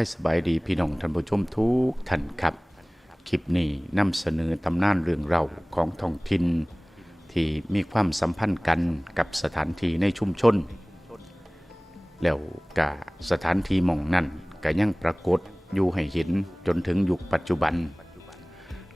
ยสบายดีพี่น้องท่านผู้ชมทุกท่านครับ คลิปนี้นำเสนอตำนานเรื่องเราของท้องถิ่นที่มีความสัมพันธ์กันกับสถานที่ในชุมชน แล้วกะสถานที่มองนั้นก็ยังปรากฏอยู่ให้เห็นจนถึงยุคปัจจุบัน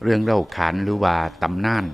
เรื่องเล่าขานหรือว่าตำนาน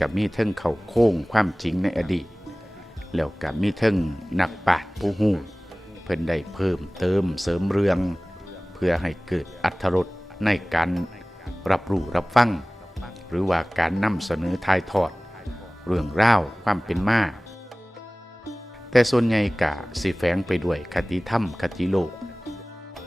กับมีเทิงเข่าโค้งความจริงในอดีต แล้วกับมีเทิงนักปาชญ์ผู้หู้ เพิ่นได้เพิ่มเติมเสริมเรือง เพื่อให้เกิดอัธรสในการรับรู้รับฟัง หรือว่าการนำเสนอทายทอด เรื่องราวความเป็นมาแต่ส่วนใหญ่กะสิแฝงไปด้วยคติธรรมคติโลก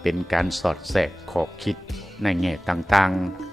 เป็นการสอดแทรกขอบคิดในแง่ต่าง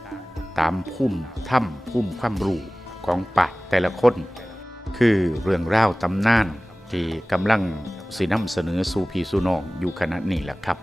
ๆ ตามพุ่มถ้ำพุ่มความรู้ของปัดแต่ละคน คือเรื่องราวตำนานที่กำลัง สีนำเสนอสู่พี่สู่น้องอยู่ขณะนี้แหละครับ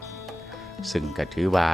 ซึ่งก็ถือว่า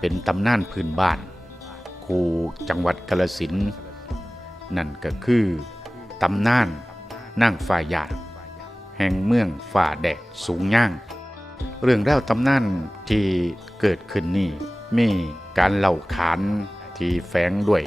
เป็นตำนานพื้นบ้านคูจังหวัดกาลสินนั่นก็คือตำนานนั่งฝ่ายหยาดแห่งเมืองฝ่าแดดสูงย่าง เรื่องราวตำนานที่เกิดขึ้นนี่มีการเล่าขานที่แฝงด้วย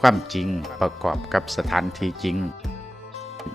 ความจริงประกอบกับสถานที่จริง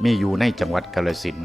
มีอยู่ในจังหวัดกาฬสิน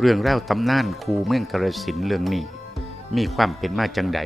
เรื่องเล่าตำนานคูเมืองกาฬสินเรื่องนี้ มีความเป็นมาจังใด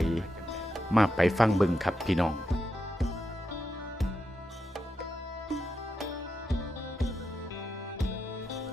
มาไปฟังเบิ่งครับพี่น้อง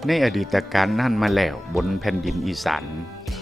ในอดีตการนั่นมาแล้วบนแผ่นดินอีสาน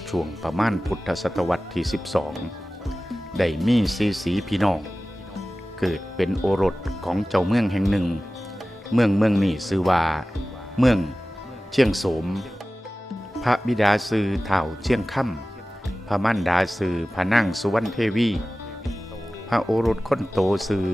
ช่วงประมาณพุทธศตวรรษที่ 12 ได้มีสีสีพี่น้อง เกิดเป็นโอรสของเจ้าเมืองแห่งหนึ่ง เมืองเมืองนี้ชื่อว่า เมืองเชียงโสม พระบิดาซือเถ่าเชียงค่ำพระมั่นดาซือพระนั่งสุวรรณเทวี พระโอรสคนโตซือ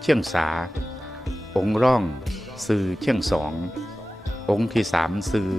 เชียงสา องค์ร่องซือเชียงสอง องค์ที่สามซือ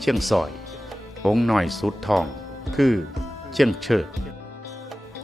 เชียงสอย องค์หน่อยสุดทอง คือเชียงเชิด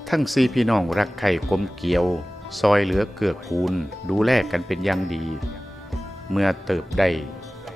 ทั้งสี่พี่น้องรักใคร่กลมเกลียว ซอยเหลือเกือกคูณดูแลกันเป็นอย่างดี เมื่อเติบได้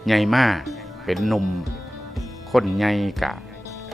ใหญ่มาเป็นหนุ่ม คนใหญ่กะ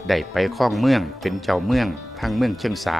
ได้ไปคล้องเมืองเป็นเจ้าเมืองทางเมืองเชียงสา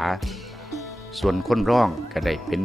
ส่วนคนร้องก็ได้เป็น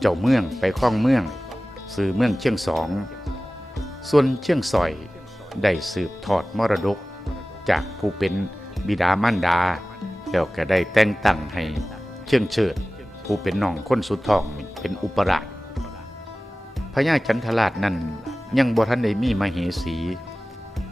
เจ้าเมืองไปคล้องเมืองสื่อเมืองเชียงสอง ส่วนเชียงสอยได้สืบทอดมรดก จากผู้เป็นบิดามารดา แล้วก็ได้แต่งตั้งให้เชียงเชิด ผู้เป็นน้องคนสุดท้องเป็นอุปราชพญาจันทราชนั้นยังบ่ทันได้มีมเหสี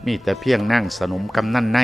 มีแต่เพียงนั่งสนมกำนันใน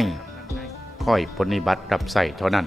ค่อยปฏิบัติรับใส่เท่านั้น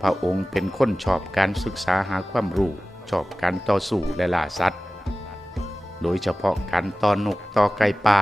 พระองค์เป็นคนชอบการศึกษาหาความรู้ ชอบการต่อสู้และล่าสัตว์ โดยเฉพาะการต่อนกต่อไก่ป่า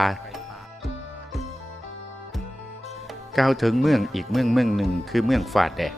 กล่าวถึงเมืองอีกเมืองเมืองหนึ่งคือเมืองฝ่าแดด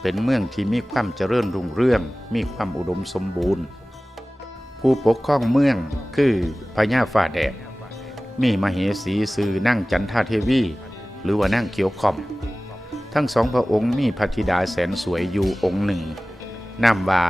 เป็นเมืองที่มีความเจริญรุ่งเรือง มีความอุดมสมบูรณ์ ผู้ปกครองเมืองคือพญาฝ่าแดด มีมเหสีสื่อนั่งจันทาเทวี หรือว่านั่งเขียวคอม ทั้งสองพระองค์มีพระธิดาแสนสวยอยู่องค์หนึ่งนามว่า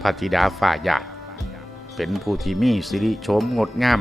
พระธิดาฝ่าหยาดเป็นผู้ที่มีสิริโฉมงดงาม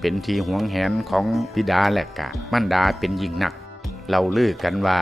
เป็นที่หวงแหนของบิดาและกะมันดาเป็นยิงหนัก เราลือกันว่า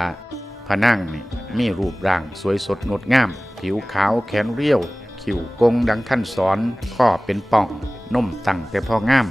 พระนั่งนี่มีรูปร่างสวยสดงดงาม ผิวขาวแขนเรียว คิ้วกงดังขั้นสอนข้อเป็นป่องนมตั้งแต่พองาม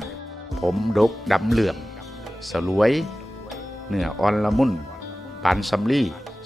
ผมดกดำเหลื่อมสลวย เนื้ออ่อนละมุนปานสำลี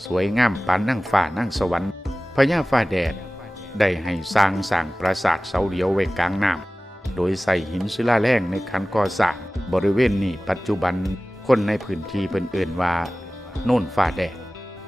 สวยงามปานนั่งฝ่านั่งสวรรค์พญาฟ้าแดด ได้ให้สร้างสร้างปราสาทเสาเดียวไว้กลางน้ำโดยใส่หินศิลาแรงในคันก่อสร้างบริเวณนี้ปัจจุบันคนในพื้นที่เป็นเอื่นว่า โน่นฝ่าแดด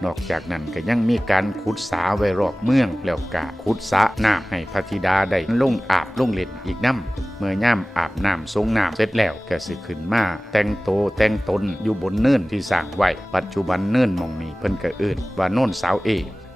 นอกจากนั้นก็ยังมีการขุดสาไว้รอบเมืองแล้วก็ขุดสะน้ำให้พระธิดาได้ลงอาบลงเล่นอีกน้ำเมื่อย่ำอาบน้ำทรงน้ำเสร็จแล้วก็สิขึ้นมาแต่งโตแต่งตนอยู่บนเนินที่สร้างไว้ปัจจุบันเนินมองนี้เพิ่นก็เอื่นว่าโน่นสาวเอ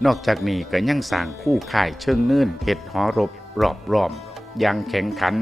นอกจากนี้ก็ยังสร้างคู่ข่ายเชิงเนินเห็ดหอรบรอบรอมอย่างแข็งขัน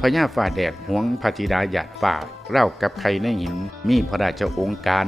พญาฝ่าแดดหวงพระธิดาหยาดฝ่าเล่ากับใครในหินมีพระราชองค์การ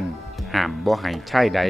ห้ามบ่ให้ชายใด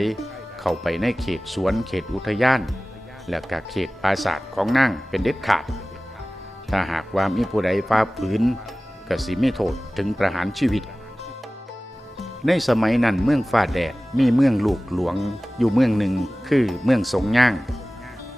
เข้าไปในเขตสวนเขตอุทยาน และก็เขตปราสาทของนางเป็นเด็ดขาด ถ้าหากว่ามีผู้ใดฝ่าฝืนก็สิมีโทษถึงประหารชีวิต ในสมัยนั้นเมืองฟ้าแดดมีเมืองลูกหลวงอยู่เมืองหนึ่งคือเมืองสงย่าง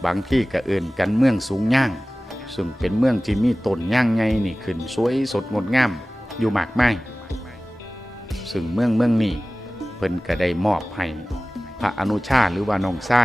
บางที่ก็เอื่นกันเมืองสูงย่าง ซึ่งเป็นเมืองที่มีต้นย่างไงนี่ขึ้นสวยสดงดงามอยู่มากมายซึ่งเมืองเมืองนี้เพิ่นก็ได้มอบให้ พระอนุชาหรือว่าน้องไส้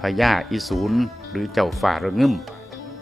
พญาอิสูรหรือเจ้าฝ่าระงึม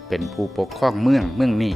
เป็นผู้ปกครองเมืองเมืองนี้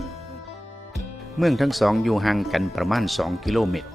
เมืองทั้งสองอยู่ห่างกันประมาณ 2 กิโลเมตร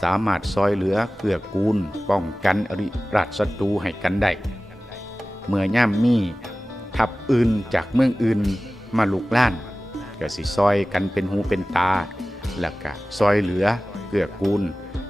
สามารถซอยเหลือเกื้อกูล ป้องกันอริราชศัตรูให้กันได้ เมื่อย่ำมีทัพอื่นจากเมืองอื่นมาลุกล้านก็สิซอยกันเป็นหูเป็นตา แล้วก็ซอยเหลือเกื้อกูล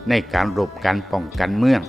ในการรบการป้องกันเมือง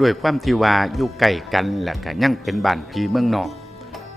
ด้วยความที่ว่าอยู่ใกล้กันและก็ยังเป็นบ้านพีเมืองนอก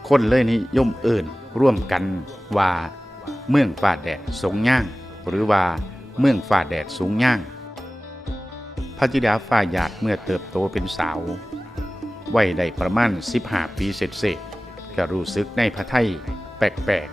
คนเลยนิยมเอิ่นร่วมกันว่าเมืองฝ่าแดดสงย่าง หรือว่าเมืองฝ่าแดดสูงย่าง พระธิดาฝ่าหยาดเมื่อเติบโตเป็นสาววัยได้ประมาณ15 ปีเศษๆก็รู้สึกในพระไทยแปลก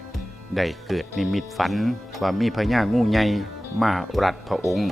ๆ ได้เกิดนิมิตฝันว่ามีพญางูใหญ่มารัดพระองค์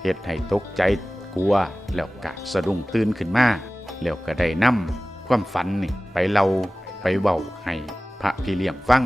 เหตุให้ตกใจัว แล้วกะสะดุ้งตื่นขึ้นมาแล้วก็ได้นำความฝันนี่ไปเล่าไปเว้าให้พระพี่เลี้ยงฟัง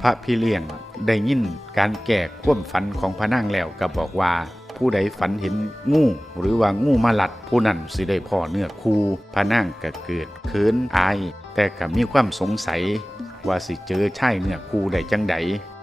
พระพี่เลี้ยงได้ยินการแก้ความฝันของพระนางแล้วก็บอกว่าผู้ใดฝันเห็นงูหรือว่างูมาลัดผู้นั้นสิได้พ่อเนื้อคูพระนางก็เกิดเขินอาย แต่ก็มีความสงสัย ว่าสิเจอชายเนื้อคูได้จังใด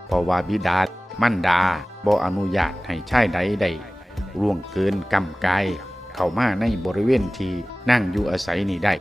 เพราะว่าบิดา มั่นดาบ่อนุญาตให้ชายใดได้ ร่วงเกินกำกายเข้ามาในบริเวณที่นั่งอยู่อาศัยนี้ได้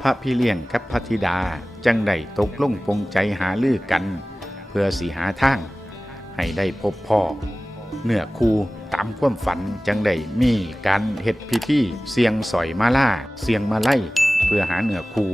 พระพี่เลี้ยงกับพระธิดาจังได้ตกลงปงใจหาลือกัน เพื่อสีหาทาง ให้ได้พบพ่อเนื้อคูตามความฝันจังได้มีการเฮ็ดพิธีเสียงสอยมาล่าเสียงมาไล่เพื่อหาเนื้อคู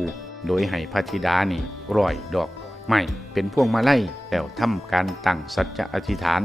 โดยให้พระธิดานี่ร้อยดอกไม้เป็นพวงมาไล่แล้วทำการตั้งสัจจะอธิษฐาน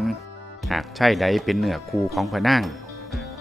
หากใช่ใดเป็นเนื้อคูของพระนาง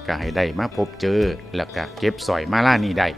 ก็ให้ได้มาพบเจอแล้วก็เก็บสอยมาล่านี้ได้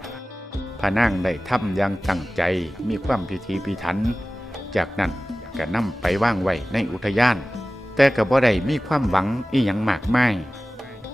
พระนางได้ทำอย่างตั้งใจมีความพิธีพิถัน จากนั้นก็นำไปว่างไว้ในอุทยาน แต่ก็บ่ได้มีความหวังอีหยังมากไมาย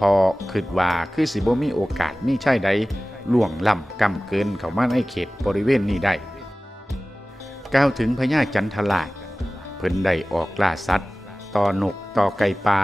พอคิดว่าคือสิบ่มีโอกาสมีชายใดล่วงล้ำกำเกินเข้ามาในเขตบริเวณนี้ได้กล่าวถึงพญาจันทราชเพิ่นได้ออกล่าสัตว์ ต่อนกต่อไก่ปลา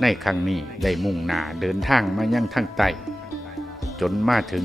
ในครั้งนี้ได้มุ่งหน้าเดินทางมายังทางใต้จนมาถึง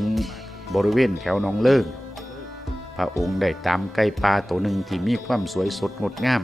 บริเวณแถวหนองเลิงพระองค์ได้ตามไก่ปลาตัวหนึ่งที่มีความสวยสดงดงาม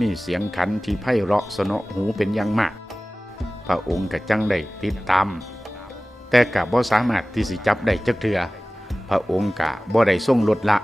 มีเสียงขันที่ไพเราะสนอหูเป็นอย่างมาก พระองค์ก็จังได้ติดตาม แต่กะบ่สามารถที่สิจับได้จักเถือพระองค์กะบ่ได้ทรงลดละ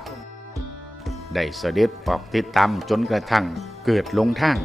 ได้เสด็จออกติดตามจนกระทั่งเกิดลงทาง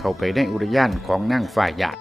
เข้าไปในอุทยานของนางฝ่ายหยาด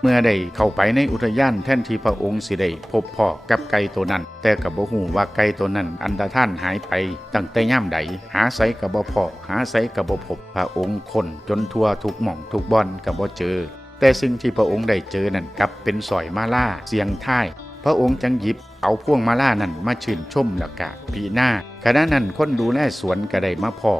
เมื่อได้เข้าไปในอุทยานแท่นที่พระองค์สิได้พบพ่อกับไก่ตัวนั้น แต่กับบ่ฮู้ว่าไก่ตัวนั้น อันตรธานหายไปตั้งแต่ย่ามใดหาไสกับบ่พอหาไสกับบ่พบพระองค์คนจนทั่วทุกหม่องทุกบอนกับบ่เจอ แต่สิ่งที่พระองค์ได้เจอนั่นกลับเป็นสอยมาล่าเสียงท้าย พระองค์จังหยิบเอาพวงมาล่านั่นมาชื่นชมแล้วกะปีหน้า ขณะนั้นคนดูแลสวนก็ได้มาพอ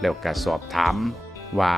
แล้วก็สอบถาม ว่า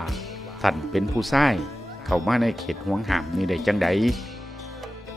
ท่านเป็นผู้ชายเข้ามาในเขตห่วงห้ามนี่ได้จังใด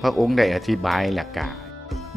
พระองค์ได้อธิบายแล้วกะ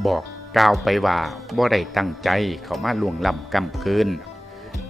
บอกกล่าวไปว่าบ่ได้ตั้งใจเข้ามาล่วงล้ำกำเกิน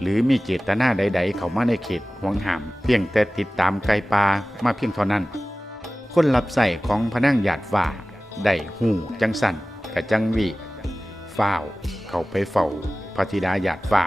หรือมีเจตนาใด ๆ เข้ามาในเขตห่วงห้าม เพียงแต่ติดตามไก่ปลามาเพียงเท่านั้น คนรับใส่ของพนังหยาดฝ่าได้หูจังสันกะจังวีฝ้าวเข้าไปเฝ้า ระธิดาหยาดฝ่า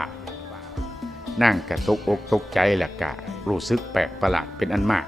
นั่งกะตกอกตกใจและกะรู้สึกแปลกประหลาดเป็นอันมาก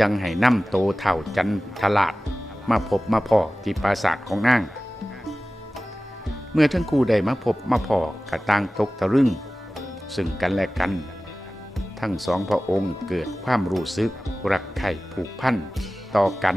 จังให้นำโตเท่าจันทลาดมาพบมาพอที่ปราสาทของนาง เมื่อทั้งคู่ได้มาพบมาพอกระต่างตกตะลึงซึ่งกันและกัน ทั้งสองพระองค์เกิดความรู้สึกรักใคร่ผูกพันต่อกัน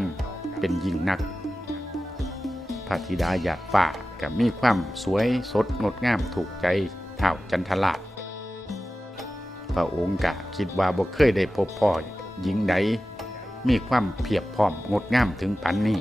เป็นยิ่งนักพระธิดาหยาดฝ่า กับมีความสวยสดงดงามถูกใจเท่าจันทราชพระองค์กะคิดว่าบ่เคยได้พบพ่อหญิงใดมีความเพียบพร้อมงดงามถึงปันนี้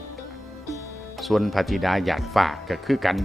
ส่วนพระธิดาหยาดฝ่าก็คือกัน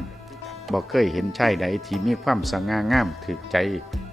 บ่เคยเห็นชายใดที่มีความสง่างามถึกใจ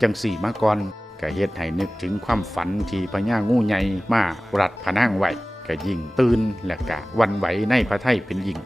จังสี่มาก่อนก็เฮ็ดให้นึกถึงความฝันที่พญางูใหญ่มารัดพนางไว้ก็ยิ่งตื่นและกะวันไหวในพระไทยเป็นยิ่ง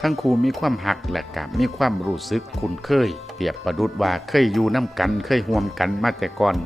ทั้งคู่มีความหักและกะมีความรู้สึกคุ้นเคย เปรียบประดุดว่าเคยอยู่น้ำกันเคยห่วมกันมาแต่ก่อน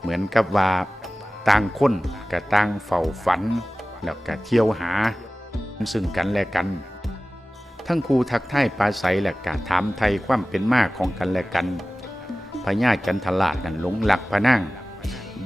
เหมือนกับว่าต่างคนก็ต่างเฝ้าฝัน แล้วก็เที่ยวหา ซึ่งกันและกัน ทั้งคู่ทักทายปราศัยและกะถามไทยความเป็นมาของกันและกันพญาจันทราชนั้นหลงหลักพระนั่ง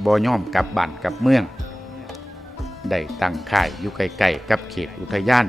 บ่ย่อมกลับบ้านกลับเมือง ได้ตั้งค่ายอยู่ใกลๆกับเขตอุทยาน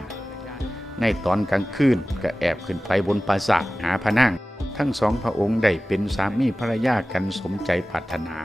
ในตอนกลางคืนก็แอบขึ้นไปบนปราสาทหาพระนางทั้งสองพระองค์ได้เป็นสามีภรรยากันสมใจปรารถนา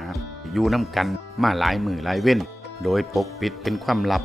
อยู่น้ำกันมาหลายมือหลายเว้น โดยปกปิดเป็นความลับ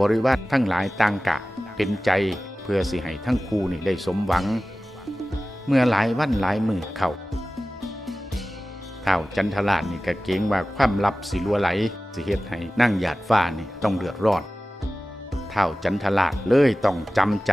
บริวารทั้งหลายต่างกะ เป็นใจเพื่อสิให้ทั้งคู่นี่ได้สมหวัง เมื่อหลายวันหลายมือเข้าเท่าจันทราชนี่ก็เกรงว่าความลับสิลัวไหล สิเฮ็ดให้นั่งหยาดฟ้านี่ต้องเดือดร้อน ท่าจันทราชเลยต้องจำใจ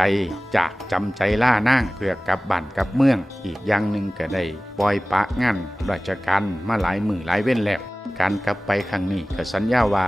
จากจำใจล่านั่งเพื่อกลับบ้านกลับเมือง อีกอย่างหนึ่งก็ได้ปล่อยปะงานราชการมาหลายมือหลายเว้นแล้วการกลับไปครั้งนี้ก็สัญญาว่า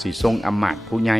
สิทรงอำมาตผู้ใหญ่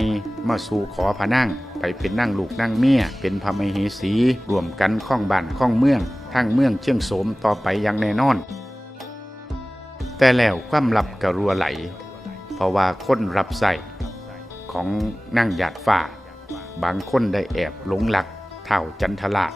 มาสู่ขอพระนั่งไปเป็นนั่งลูกนั่งเมียเป็นพระมเหสีรวมกันข้องบ้านข้องเมืองทั้งเมืองเชียงโสมต่อไปอย่างแน่นอน แต่แล้วความลับกระรัวไหล เพราะว่าคนรับใส่ ของนั่งหยาดฝ่าบางคนได้แอบหลงหลักเท่าจันทราช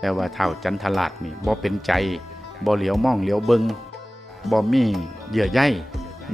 แต่ว่าเท่าจันทราชนี่บ่เป็นใจบ่เหลียวมองเหลียวเบิงบ่มีเยื่อใย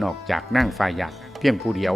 นอกจากนั่งฝ่ายหยาดเพียงผู้เดียว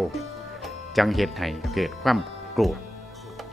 จังเหตุให้เกิดความโกรธ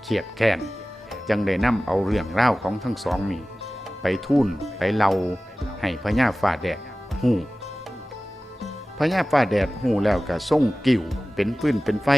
เขียดแค้นจังได้นำเอาเรื่องเล่าของทั้งสองนี่ไปทุ่นไปเล่าให้พญาฝ่าแดดหูพญาฝ่าแดดหูแล้วก็ส่งกิ่วเป็นพื้นเป็นไฟ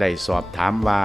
ได้สอบถามว่า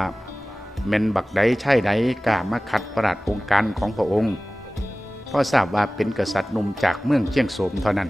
แม่นบักใดใช่ใดกล้ามาขัดประหลัดองค์การของพระองค์เพราะทราบว่าเป็นกษัตริย์หนุ่มจากเมืองเชียงโสมเท่านั้น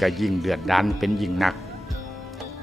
ก็ยิ่งเดือดดานเป็นยิ่งหนัก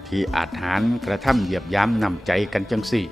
ที่อาจหารกระทำเหยียบย้ำนำใจกันจังสี่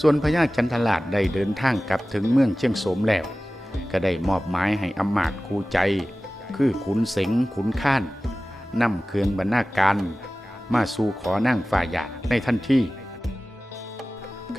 ส่วนพญาจันทราชได้เดินทางกลับถึงเมืองเชียงโสมแล้ว ก็ได้มอบหมายให้อำมาตย์คูใจ คือขุนเสงขุนข้านนำเครื่องบรรณาการ มาสู่ขอนั่งฝ่ายหยาดในทันที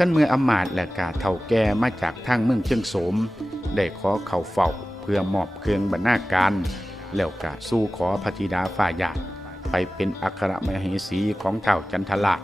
ขั้นเมื่ออมาตและกาเท่าแก่มาจากทางเมืองเชียงโสม ได้ขอเข่าเฝ้าเพื่อมอบเครื่องบรรณาการ แล้วกาสู้ขอพระธิดาฝ่ายหยาดไปเป็นอัครมเหสีของเท่าจันทราช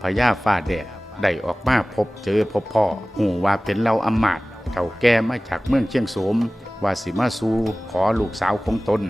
พญาฝ่าแดดได้ออกมาพบเจอพบพ่อหูว่าเป็นเราอมาตเท่าแก่มาจากเมืองเชียงโสมว่าสิมาสู่ขอลูกสาวของตน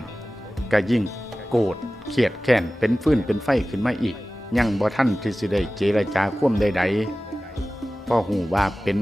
ก็ยิ่งโกรธเขียดแค้นเป็นฟืนเป็นไฟขึ้นมาอีก ยังบ่ท่านที่สิได้เจรจาคว่มใดๆ พ่อหูว่าเป็น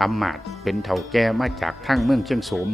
อำมาตย์เป็นเท่าแก่มาจากทางเมืองเชียงสม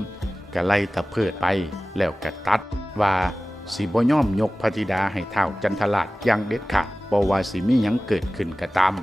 ก็ไล่ตะเพิดไปแล้วก็ตัดว่าสิบ่ย่อมยกพระธิดาให้เท่าจันทราชย่างเด็ดขาดบ่ว่าสิมีหยังเกิดขึ้นก็ตาม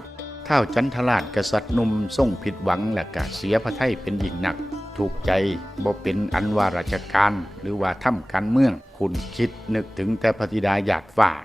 เท่าจันทราชกษัตริย์นุ่มทรงผิดหวังและก็เสียพระทัยเป็นยิ่งหนัก ถูกใจบ่เป็นอันว่าราชการหรือว่าทำการเมืองคุณคิดนึกถึงแต่พระธิดาหยาดฝาด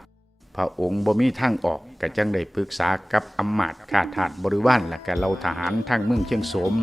พระองค์บ่มีทางออกก็จังได้ปรึกษากับอำมาตย์ข้าทาสบริวารและก็เหล่าทหารทางเมืองเชียงสม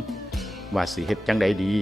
ว่าสิเฮ็ดจังใดดี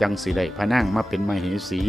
จังสิได้พระนางมาเป็นมเหสี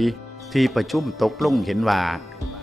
ที่ประชุมตกลงเห็นว่า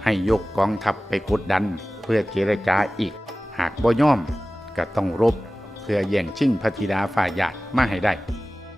ให้ยกกองทัพไปกดดัน เพื่อเจรจาอีก หากบ่ย่อมก็ต้องรบ เพื่อแย่งชิงพระธิดาฝ่ายหยาดมาให้ได้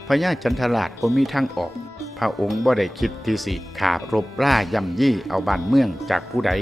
พระญาจันทราชบ่มีทางออกพระองค์บ่ได้คิดที่สิขาบรบร่าย่ำยี่เอาบ้านเมืองจากผู้ใด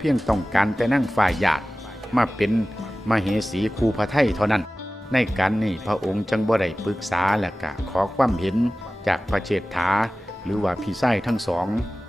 เพียงต้องการแต่นั่งฝ่ายหยาดมาเป็นมเหสีครูพระไทยเท่านั้น ในการนี้พระองค์จึงบ่ได้ปรึกษาและกะขอความเห็นจากพระเชษฐาหรือว่าพี่ไส้ทั้งสอง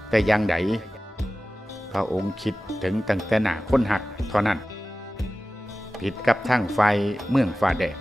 แต่อย่างใดพระองค์คิดถึงตั้งแต่หน้าค้นหักเท่านั้น ผิดกับทางไฟเมืองฝ่าแดง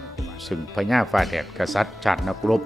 ซึ่งพญาฟ้าแดดกษัตริย์ชาตินักรบ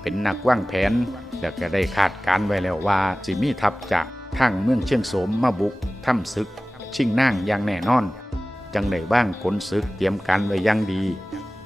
เป็นนักว่างแผน แล้วก็ได้คาดการไว้แล้วว่าสิมีทัพจาก ทางเมืองเชียงโสมมาบุกทำศึก ชิงนั่งอย่างแน่นอน จังได้บ้างกลศึกเตรียมการไว้ย่างดี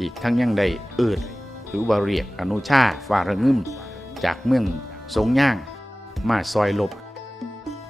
อีกทั้งยังได้เอิดหรือว่าเรียกอนุชาฟาระงึมจากเมืองสงย่าง มาซอยลบ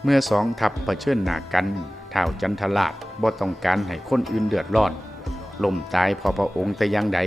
เมื่อสองทัพเผชิญหน้ากันท้าวจันทราชบ่ต้องการให้คนอื่นเดือดร้อนล่มตายพอพระองค์แต่ยังใด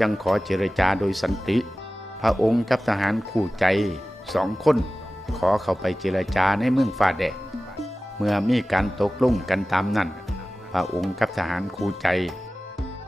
จังขอเจรจาโดยสันติ พระองค์กับทหารคู่ใจสองคน ขอเข้าไปเจรจาในเมืองฟาแดดเมื่อมีการตกลงกันตามนั้นพระองค์กับทหารคูใจ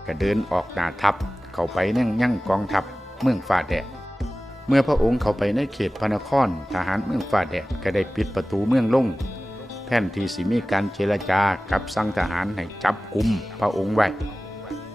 ก็เดินออกหน้าทัพเข้าไปนั่งยั่งกองทัพเมืองฟาแดดเมื่อพระองค์เข้าไปในเขตพระนครทหารเมืองฟาแดดก็ได้ปิดประตูเมืองลงแทนที่สิมีการเจรจากับสั่งทหารให้จับกุมพระองค์ไว้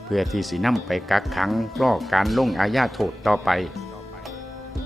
เพื่อที่สินำไปกักขังรอการลงอาญาโทษต่อไป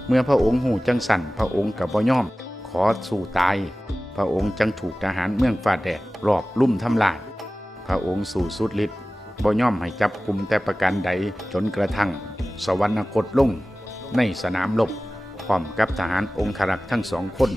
เมื่อพระองค์หูจังสันพระองค์กับบ่ย่อม ขอสู่ตาย พระองค์จังถูกทหารเมืองฟ้าแดดรอบลุ่มทำลาย พระองค์สู่สุดฤทธิ์บ่ย่อมให้จับกุมแต่ประการใดจนกระทั่ง สวรรคตลงในสนามรบพร้อมกับทหารองครักษ์ทั้งสองคน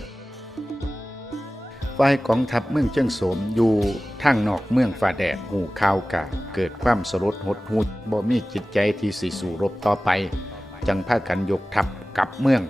ฝ่ายกองทัพเมืองเชียงโสมอยู่ทางนอกเมืองฝ่าแดดหูข่าวกะ เกิดความสลดหดหูบ่มีจิตใจที่สิสู่รบต่อไป จังพากันยกทัพ กลับเมือง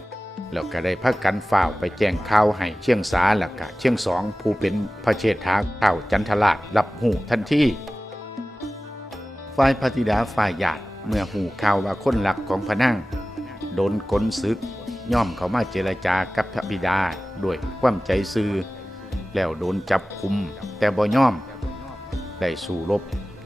แล้วก็ได้พากันฝ่าวไปแจ้งข่าวให้เชียงสาและกะเชียงสองผู้เป็นพระเชษฐาเท่าจันทราชรับหูทันทีฝ่ายพระธิดาฝ่ายญาติเมื่อหูข่าวว่าคนหลักของพระนั่งโดนกลศึกย่อมเขามาเจรจากับพระบิดาด้วยความใจซื่อแล้วโดนจับคุม แต่บ่ย่อม ได้สู้รบ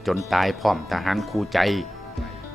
จนตายพร้อมทหารคู่ใจ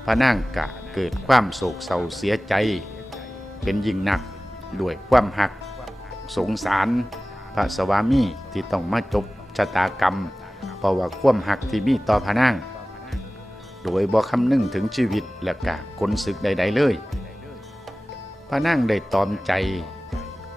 พระนางกะเกิดความโศกเศร้าเสียใจ เป็นยิ่งหนักด้วยความหัก สงสารพระสวามีที่ต้องมาจบชะตากรรม เพราะว่าความหักที่มีต่อพระนางโดยบ่คำนึงถึงชีวิตและกะกลศึกใดๆเลย พระนางได้ตอมใจ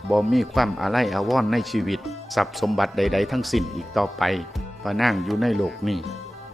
บ่มีความอะไรอาวรในชีวิตทรัพย์สมบัติใด ๆ ทั้งสิ้นอีกต่อไปพระนางอยู่ในโลกนี้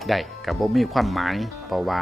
ได้กับบ่มีความหมายเพราะว่า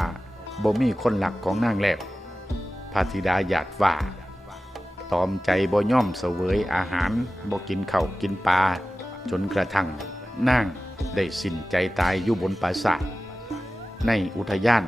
บ่มีคนหลักของนางแล้วพระธิดาหยาดว่า ตอมใจบ่ย่อมเสวยอาหารบ่กินข้าวกินปลาจนกระทั่งนางได้สิ้นใจตายอยู่บนปราสาทในอุทยาน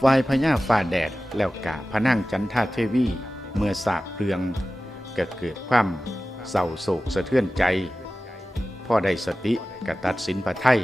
ฝ่ายพญาฟ้าแดดแล้วกะพระนางจันทาเทวีเมื่อทราบเรืองก็เกิดความเศร้าโศกสะเทือนใจ พ่อได้สติกตัดสินพระไทย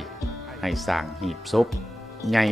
ให้สร้างหีบศพใหญ่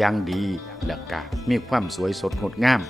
ยังดีแล้วกะมีความสวยสดงดงาม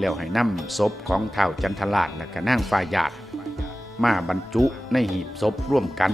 แล้วให้นำศพของเท่าจันทราชและก็นางฟ้าหยาดมาบรรจุในหีบศพร่วมกัน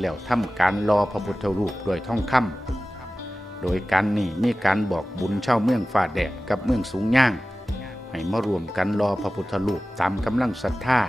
แล้วทำการรอพระพุทธรูปโดยท่องคำโดยการนี่มีการบอกบุญเช่าเมืองฟ้าแดดกับเมืองสูงย่าง ให้มารวมกันรอพระพุทธรูปตามกำลังศรัทธา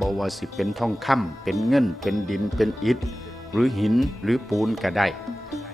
บวาสิเป็นท่องคำเป็นเงินเป็นดินเป็นอิฐ หรือหินหรือปูนก็ได้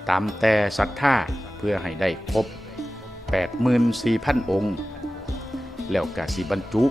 ตามแต่ศรัทธาเพื่อให้ได้ครบ84,000 องค์ แล้วกะสิบรรจุ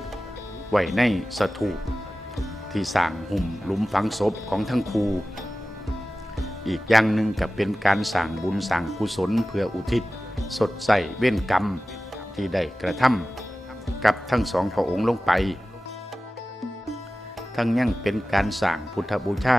ไว้ในสถูปที่สร้างหุ่มหลุมฝังศพของทั้งครูอีกอย่างหนึ่งก็เป็นการสร้างบุญสร้างกุศลเพื่ออุทิศ สดใสเว้นกรรมที่ได้กระทำกับทั้งสองพระองค์ลงไป ทั้งยังเป็นการสร้างพุทธบูชา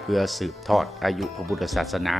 เพื่อสืบทอดอายุพระพุทธศาสนา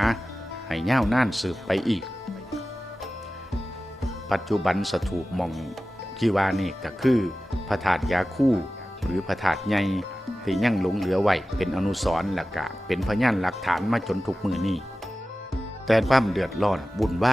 ให้ยาวนานสืบไปอีก ปัจจุบันสถูปมอง ที่ว่านี่ก็คือพระธาตุยาคู่ หรือพระธาตุใหญ่ที่ยังหลงเหลือไว้เป็นอนุสรณ์และกะเป็นพยานหลักฐานมาจนทุกมือนี้แต่ความเดือดร้อนบุญไหว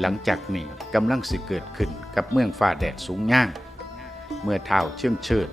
หลังจากนี้กำลังสิเกิดขึ้นกับเมืองฟ้าแดดสูงย่าง เมื่อเท้าเชื่องเชิด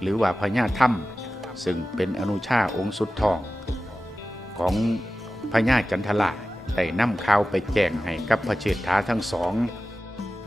หรือว่าพญาถ้ำซึ่งเป็นอนุชาองค์สุดทอง ของพญาจันทราชได้นำข่าวไปแจ้งให้กับพระเชษฐาทั้งสอง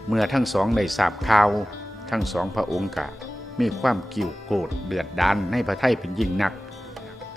เมื่อทั้งสองได้ทราบข่าว ทั้งสองพระองค์กะมีความกิ่วโกรธเดือดดานในพระไทยเป็นยิ่งนัก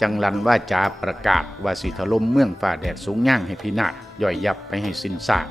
จังลันว่าจาประกาศว่าสิถล่มเมืองฝ่าแดดสูงย่างให้พินาศย่อยยับไปให้สิ้นซาก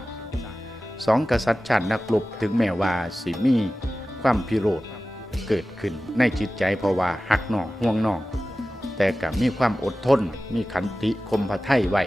สองกษัตริย์ชาตินักรบถึงแม้ว่าสิมีความพิโรธเกิดขึ้นในจิตใจเพราะว่าหักน้องห่วงน้อง แต่กับมีความอดทนมีขันติคมพระไทยไว้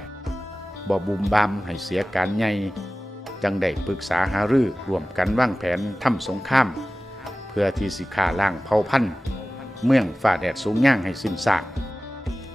บ่บุมบามให้เสียการใหญ่ จังได้ปรึกษาหารือร่วมกันวางแผนทำสงคราม เพื่อที่สิฆ่าล้างเผ่าพันธุ์เมืองฝ่าแดดสูงย่างให้สิ้นซาก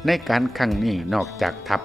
ในการครั้งนี้นอกจากทัพ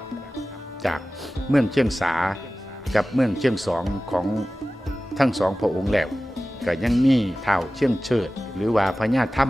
จากเมืองเชียงสากับเมืองเชียงสองของทั้งสองพระองค์แล้วก็ยังมีเท่าเชียงเชิด หรือว่าพญาถ้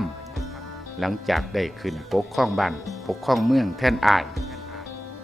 ำหลังจากได้ขึ้นปกครองบ้านปกครองเมืองแท่นอาย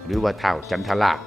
หรือว่าเท่าจันทราช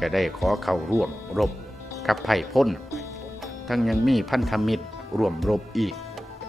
ก็ได้ขอเข้าร่วมรบกับไผ่พ้น ทั้งยังมีพันธมิตรร่วมรบอีก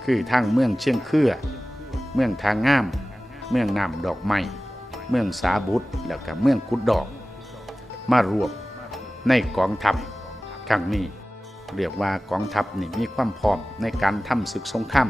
คือทางเมืองเชียงเครือ เมืองทางงาม เมืองนำดอกไม้เมืองสาบุตรแล้วก็เมืองกุดดอก มารวมในกองทัพครั้งนี้เรียกว่ากองทัพนี่มีความพร้อมในการทำศึกสงคราม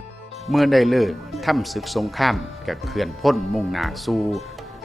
เมื่อได้เลิกทำศึกสงครามกับเขื่อนพ้นมุ่งหนาสู่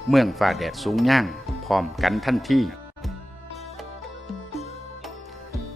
เมืองฝ่าแดดสูงย่างพร้อมกันทันที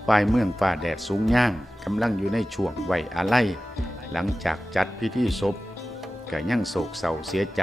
ฝ่ายเมืองฝ่าแดดสูงย่างกำลังอยู่ในช่วงไหวอาลัยหลังจากจัดพิธีศพก็ยังโศกเศร้าเสียใจ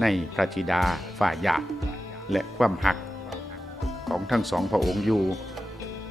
ในพระธิดาฝ่ายาติและความหักของทั้งสองพระองค์อยู่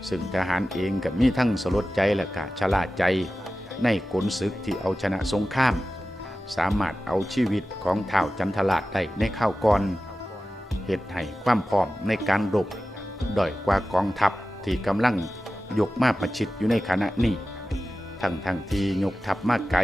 ซึ่งทหารเองกับมีทั้งสลดใจและกะชะลาใจ ในกลศึกที่เอาชนะสงคราม สามารถเอาชีวิตของท้าวจันทราชได้ในข้าวก่อนเหตุให้ความพร้อมในการรบด้อยกว่ากองทัพที่กำลัง ยกมาประชิดอยู่ในขณะนี้ ทั้งทั้งที่ยกทัพมากไกล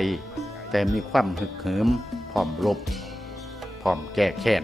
แต่มีความหึกเหิมพร้อมรบพร้อมแก้แค้น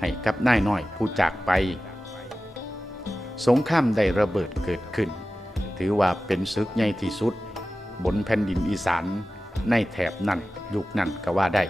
ให้กับนายน้อยผู้จากไป สงครามได้ระเบิดเกิดขึ้น ถือว่าเป็นศึกใหญ่ที่สุด บนแผ่นดินอีสานในแถบนั้นยุคนั้นก็ว่าได้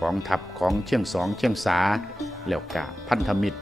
กองทัพของเชียงสองเชียงสาแล้วกาพันธมิตร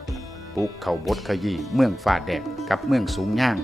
ปุกเข้าบทขยี้เมืองฝ่าแดดกับเมืองสูงย่าง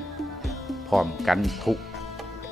พร้อมกันทุก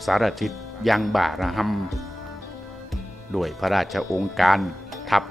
สารทิศยังบาระหำด้วยพระราชองค์การทัพ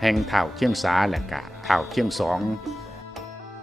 แห่งเท่าเชียงสาและกาเท่าเชียงสอง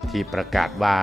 ที่ประกาศว่า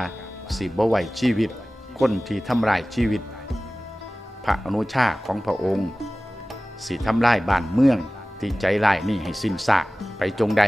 สิบไหวชีวิต คนที่ทำลายชีวิต พระอนุชาของพระองค์ สิทำลายบ้านเมืองที่ใจร้ายนี่ให้สิ้นซากไปจงได้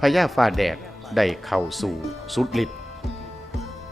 พญาฟ้าแดดได้เข้าสู่สุดฤทธิ์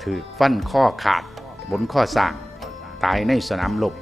ถือฟันข้อขาด บนข้อสร้าง ตายในสนามรบ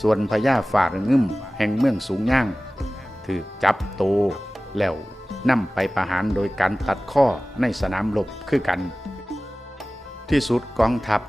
ส่วนพญาฝ่าระงึมแห่งเมืองสูงย่าง ถือจับโตแล้วนำไปประหารโดยการตัดข้อในสนามรบคือกัน ที่สุดกองทัพ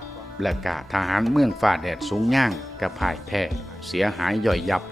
และกาทหารเมืองฝ่าแดดสูงย่างกระพ่ายแพ้เสียหายย่อยยับ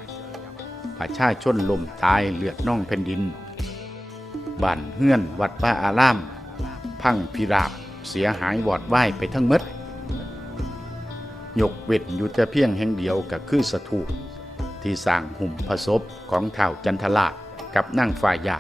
ประชาชนล่มตายเลือดน่องแผ่นดินบ้านเฮือนวัดป้าอาราม พังพิราบเสียหายวอดว่ายไปทั้งมด ยกเวทอยู่แต่เพียงแห่งเดียวกับคือสถูปที่สร้างหุ่มผศพของเท่าจันทราชกับนั่งฝ่ายยา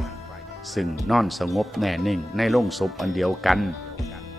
ซึ่งนอนสงบแน่นิ่งในโลงศพอันเดียวกัน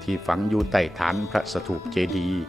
ที่ฝังอยู่ใต้ฐานพระสถูปเจดีย์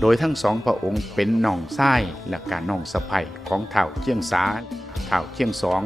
โดยทั้งสองพระองค์เป็นน้องไส้และการน้องสะใภ้ของเท่าเชียงสาเท่าเชียงสอง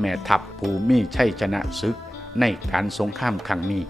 แม่ทัพภูมิชัยชนะศึกในการสงครามครั้งนี้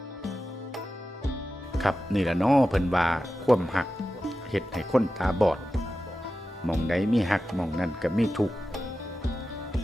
ครับนี่ละน้อเพิ่นว่าความหัก เฮ็ดให้คนตาบอดมองใดมีหักมองนั้นก็มีทุก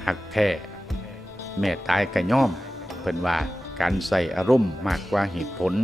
หักแท้แม่ตายก็ย่อม เพิ่นว่าการใส่อารมณ์มากกว่าเหตุผล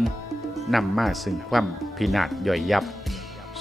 นำมาซึ่งความพินาศย่อยยับ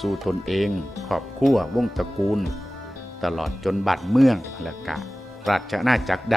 สู่ตนเองครอบครัววงตระกูล ตลอดจนบัดเมืองและกะราชอาณาจักรใด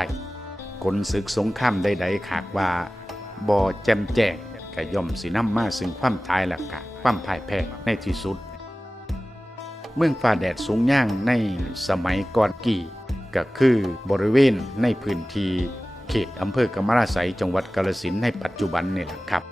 คนศึกสงครามใดๆขากว่าบ่แจมแจ้งก็ย่อมสินำมาซึ่งความตายและกะความพ่ายแพ้ในที่สุด เมืองฟ้าแดดสูงย่างในสมัยก่อนกี่ก็คือบริเวณในพื้นที่เขตอำเภอกำมะลาไสจังหวัดกาฬสินธุ์ในปัจจุบันนี่แหละครับ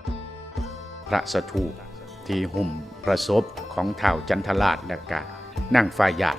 พระสถูปที่หุ่มประสบของเท่าจันทราชและกะนั่งฝ่ายหยาด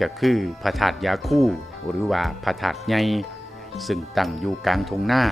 ก็คือพระธาตุยาคู่หรือว่าพระธาตุใหญ่ซึ่งตั้งอยู่กลางทงหน้า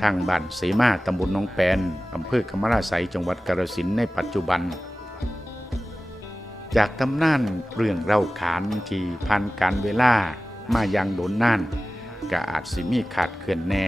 ทางบ้านเสมาตำบลหน้องแปนอำเภอกำมะลาไสจังหวัดกาฬสินธุ์ในปัจจุบัน จากตำนานเรื่องเล่าขานที่ผ่านการเวลามายังโดนน่านก็อาจสิมีขาดเขื่อนแน่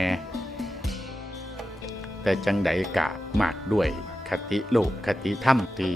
แต่จังใดกะมากด้วยคติโลกคติธรรมที่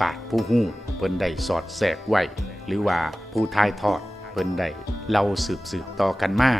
ปาดผู้หู้เพิ่นได้สอดแสกไว้หรือว่าผู้ทายทอดเพิ่นได้เล่าสืบสืบต่อกันมา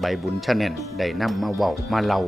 ใบบุญชะแน่นได้นำมาเว้ามาเล่า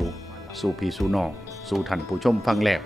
สู่พี่สู่น้องสู่ท่านผู้ชมฟังแล้ว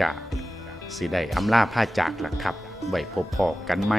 กะสิได้อำลาผ้าจากหล่ะครับ ไว้พบพอกันไหม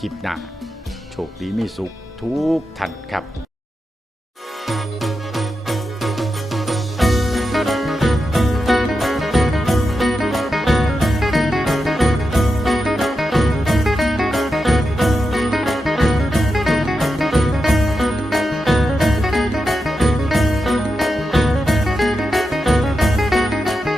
คลิปหน้า โชคดีมีสุขทุกท่านครับ